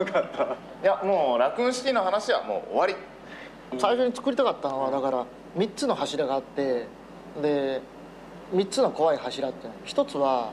よかった。いやもうラクーンシティの話はもう終わり。最初に作りたかったのはだから3つの柱があってで3つの怖い柱っていうの。一つは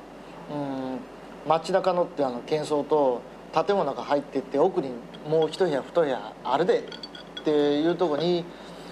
うん街中のってあの喧騒と建物の中入ってって奥にもう一部屋二部屋あるでっていうとこに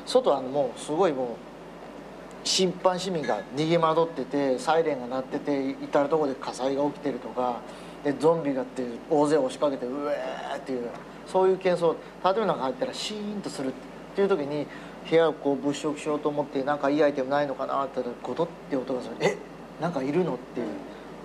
外はもうすごいもう審判市民が逃げ惑っててサイレンが鳴ってて至る所で火災が起きてるとかでゾンビがって大勢押しかけてうえーっていうそういう喧騒建物の中入ったらシーンとするっていう時に部屋をこう物色しようと思ってなんかいいアイテムないのかなって言ったゴトって音がする。えなんかいるのっていう。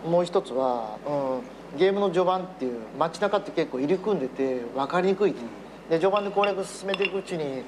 もう一つは、うん、ゲームの序盤っていう街中って結構入り組んでて分かりにくいで序盤で攻略進めていくうちに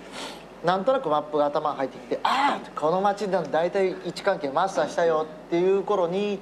なんとなくマップが頭に入ってきてああこの街で大体位置関係マスターしたよっていう頃に、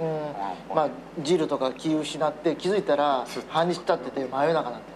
うん。まあ、ジルとか気失って気づいたら半日経ってて真夜中なんて、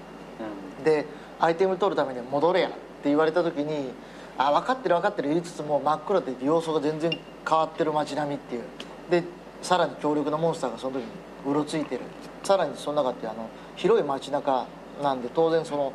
でアイテム取るために戻れやって言われた時にあ分かってる分かってる言いつつも真っ暗で様相が全然変わってる街並みっていう。でさらに強力なモンスターがその時にうろついてる。さらにその中ってあの広い街中なんで当然その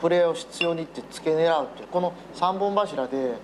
プレーを必要にって付け狙うっていうこの3本柱で、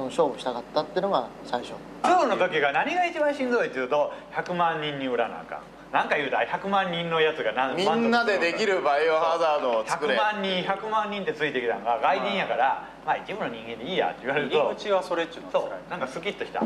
うん、勝負したかったっていうのが最初。2の時が何が一番しんどいっていうと100万人に売らなあかん。なんか言うたら100万人のやつが何みんなでできるバイオハザードを作れ。100万人100万人ってついてきたんが外人やからまあ一部の人間でいいやって言われると。入り口はそれっちゅうのそうなんかスキッとした。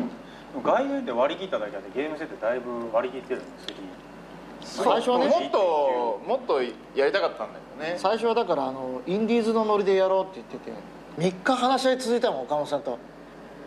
外遊で割り切っただけあってゲーム性ってだいぶ割り切ってるんですよ。最初はねもっともっとやりたかったんだよね。最初はだからあのインディーズのノリでやろうって言ってて3日話し合い続いたもん岡本さんと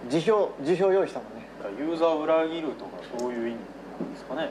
辞表辞表用意したもんね。ユーザーを裏切るとかそういう意味なんですかね。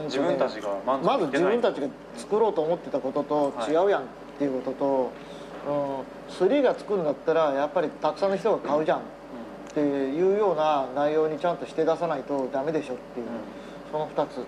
うん自分たちが満まず自分たちが作ろうと思ってたこととはい違うやんっていうことと、うん、3が作るんだったらやっぱりたくさんの人が買うじゃん。っていうような内容にちゃんとして出さないとダメでしょっていう、その2つ。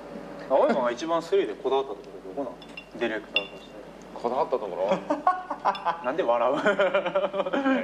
青山が一番3でこだわったところどこなのディレクターとして。こだわったところ？なんで笑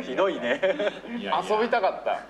う？ひどいね。遊びたかった。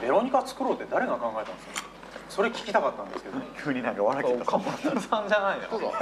ベロニカ作ろうって誰が考えたんですか？それ聞きたかったんですけど 急になんか笑けた。岡本さんじゃないのどうぞ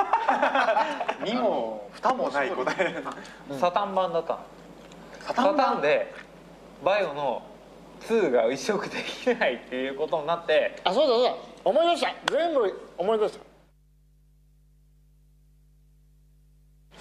2も2もない答え。サタン版だったの。サタンでバイオの2が移植できないっていうことになって。あそうだそうだ。思い出した。全部思い出した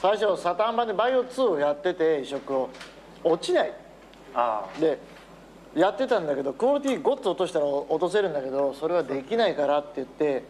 最初サタン版でバイオ2をやってて移植を。落ちない。あでやってたんだけどクオリティゴッツ落としたら落とせるんだけどそれはできないからって言って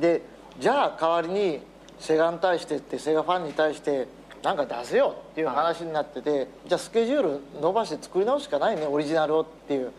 でじゃあ代わりにセガに対してってセガファンに対してなんか出せよっていう話になっててじゃあスケジュール伸ばして作り直すしかないねオリジナルをっていう。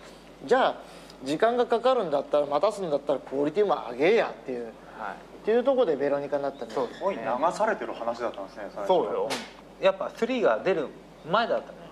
じゃあ時間がかかるんだったら待たすんだったらクオリティも上げやっていう。はいっていうところでベロニカになったんそうですすごい流されてる話だったんですね最初。そうよ。やっぱ3が出る前だったのよ。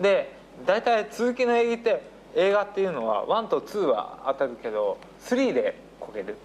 で大体続きの映画って映画っていうのは1と2は当たるけど3でこける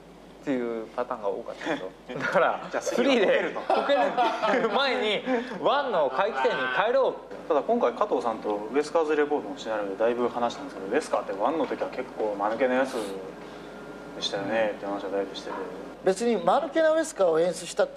っていうパターンが多かったけど だからじゃあ3 3ででこけるっていう前に1の回帰点に帰ろうただ今回加藤さんとウエスカーズレコードのシナリオでだいぶ話したんですけどウエスカーって1の時は結構間抜けなやつでしたよねって話はだいぶしてて別にマルケナ・ウェスカーを演出した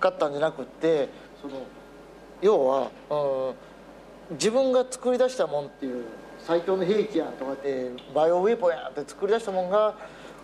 かったんじゃなくってその要は、うん、自分が作り出したもんっていう最強の兵器やんとかってバイオウェポンやんって作り出したもんが、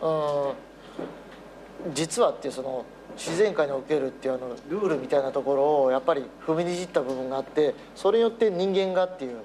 うん、実はっていうその自然界におけるっていうあのルールみたいなところをやっぱり踏みにじった部分があってそれによって人間がっていう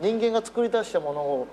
人間が作り出したものを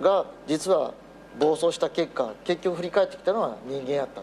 が実は暴走した結果結局振り返ってきたのは人間やった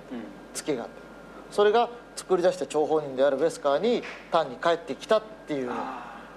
ツケがあったそれが作り出した張本人であるウェスカーに単に帰ってきたっていう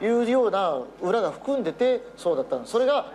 いうような裏が含んでてそうだったの。それが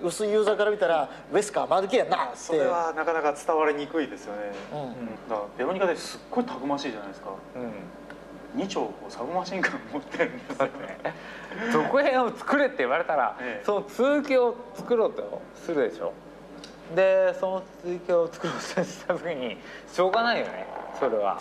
そうん、薄いユーザーから見たらウェスカー丸けやなって。それはなかなか伝わりにくいですよね、うん。うん。だからベロニカですっごいたくましいじゃないですか。うん。2丁サブマシンガン持ってるんですよ。ね。続編を作れって言われたら、ええ。その続きを作ろうとするでしょでその続きを作ろうとした時にしょうがないよねそれは。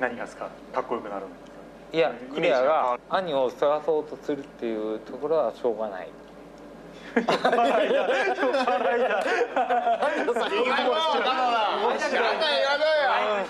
何がですか？かっこよくなるんですかいやイクレアが兄を探そうとするっていうところはしょうがない。いだ酔っ払いだ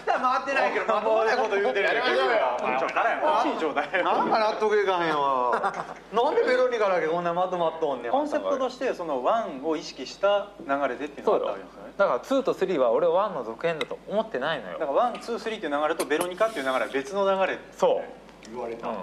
下回ってないけどまともなこと言うてるやりましょうよ。ちょからやコーヒーちょうだいなんか納得いかへんわ。なんでベロニカだけこんなまとまっとんねん。コンセプトとしてその one を意識した流れでっていうのがあったわけですよね。だから2と3は俺は1の続編だと思ってないのよ。だから one two three っていう流れとベロニカっていう流れは別の流れ。そう。言われた。うん。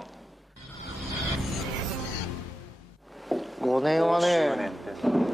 5年は周ね年って。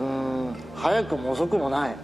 うん早くも遅くもない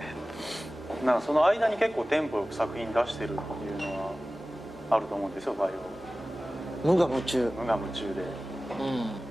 なんかその間に結構テンポよく作品出してるっていうのはあると思うんですよバイ無我夢中。オ無我夢中で。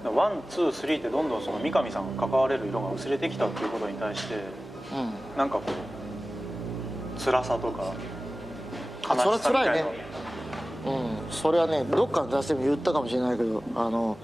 うん。ワンツースリーってどんどんその三上さんが関われる色が薄れてきたっていうことに対してうん。なんかこう辛さとかあそれは辛いね悲しさみたうん。それはねどっかの雑誌でも言ったかもしれないけどあの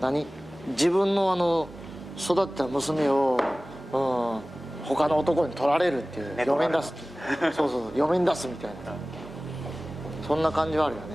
何？自分のあの育った娘を、うん、他の男に取られるっていうね嫁に出す。そうそう 嫁に出すみたいな。そんな感じはあるよね。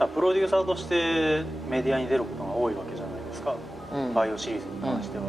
なプロデューサーとしてメディアに出ることが多いわけじゃないですか、うん。バイオシリーズに関しては、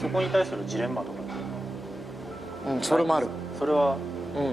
そこに対するジレンマとかっていうのは？うんそれもある。それは？うん。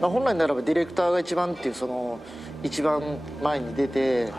まあ本来ならばディレクターが一番っていうその一番前に出て、はい。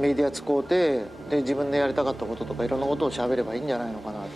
メディア使うてで自分でやりたかったこととかいろんなことを喋ればいいんじゃないのかなって。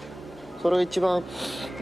それが一番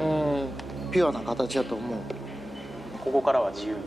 うんピュアな形だと思う、ここからは自由に。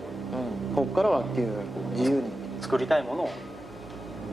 うん、こっからはっていう自由に、作りたいものを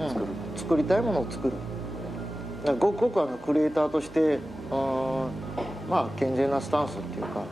うん。作る。作りたいものを作る。ごくごくあのクリエイターとしてうんまあ健全なスタンスっていうか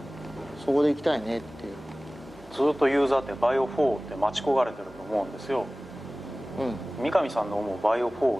そこで行きたいねっていう。ずっとユーザーってバイオ4って待ち焦がれてると思うんですよ。うん。三上さんの思うバイオ4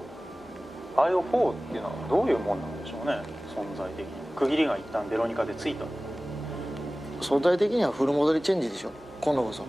バイオ4っていうのはどういうもんなんでしょうね。存在的に。区切りが一旦ベロニカでついた相対的にはフルモデルチェンジでしょ？今度こそ。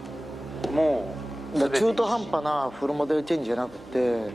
もう中途半端なフルモデルチェンジじゃなくて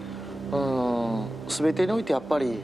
うん全てにおいてやっぱり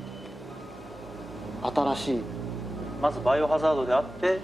新しい。まずバイオハザードであって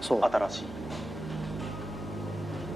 そう。新しい。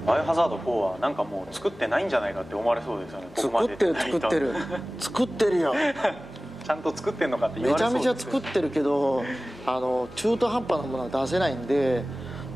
バイオハザード4はなんかもう作ってないんじゃないかって思われそうですよね作ってる作ってる。作ってるよ。ちゃんと作ってんのかって言われそうめちゃめちゃ作ってるけどあの中途半端なものは出せないんで、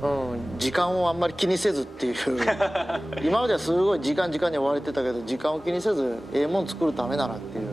うん、時間をあんまり気にせずっていう。今まではすごい時間時間に追われてたけど時間を気にせずええもん作るためならっていう。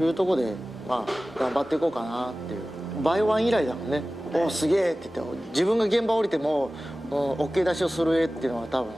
いうとこでまあ頑張っていこうかなっていう。バイオワン以来だもんね「おすげえ」って言って自分が現場降りても、うん、OK 出しをする絵っていうのは多分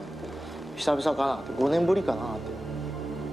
久々かなって。5年ぶりかなって。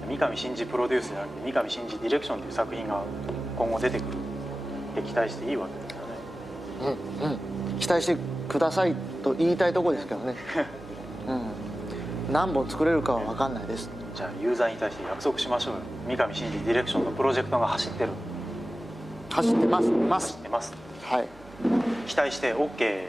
三上真司プロデュースじゃなくて三上真司ディレクションっていう作品が今後出てくる。って期待していいわけですよね。うんうん。期待してくださいと言いたいとこですけどね。うん。何本作れるかは分かんないです。じゃあユーザーに対して約束しましょうよ。三上真司ディレクションのプロジェクトが走ってる。走ってます。ま走すってます。はい。期待して OK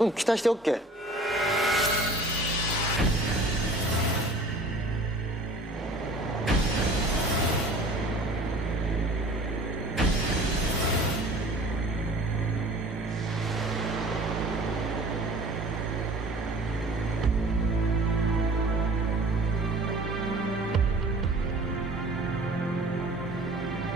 うん期待して OK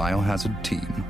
Biohazard Team